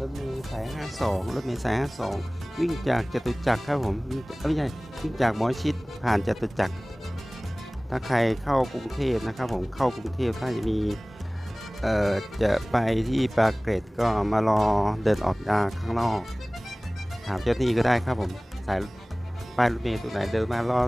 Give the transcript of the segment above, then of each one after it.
รถเมล์สาย 52 รถเมล์สาย 52 วิ่งจากจตุจักรครับผมวิ่งเอ้ยไม่ใช่วิ่งจากหมอชิดผ่านจตุจักร ถ้าใครเข้ากรุงเทพนะครับผมเข้ากรุงเทพถ้าจะมีเอ่อจะไปที่ปากเกร็ดก็มารอเดินออกจากข้างนอก ถามเจ้าหน้าที่ก็ได้ครับผมสายป้ายรถเมล์ตัวไหนเดินมารอ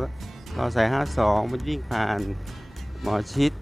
รอสาย 52 มันวิ่งผ่านหมอชิด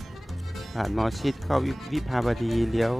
ผ่านหมอชิดเข้าวิวิภาวดีเลี้ยว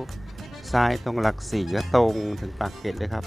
ซ้ายตรงหลักสี่ก็ตรงถึงปากเกร็ดเลยครับ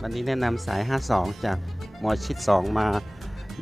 วันนี้แนะนำสาย 52 จากหมอชิด 2 มา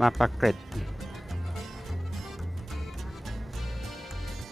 มาปากเกร็ด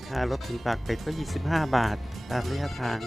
ค่ารถถึงปากเกร็ดก็ 25 บาทตามระยะทาง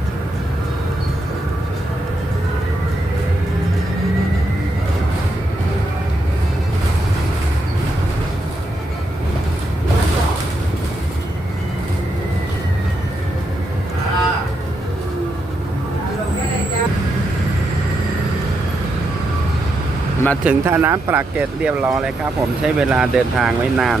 มาถึงท่าน้ำปากเกร็ดเรียบร้อยเลยครับ ผมใช้เวลาเดินทางไว้นาน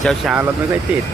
เช้าๆรถไม่ค่อยติด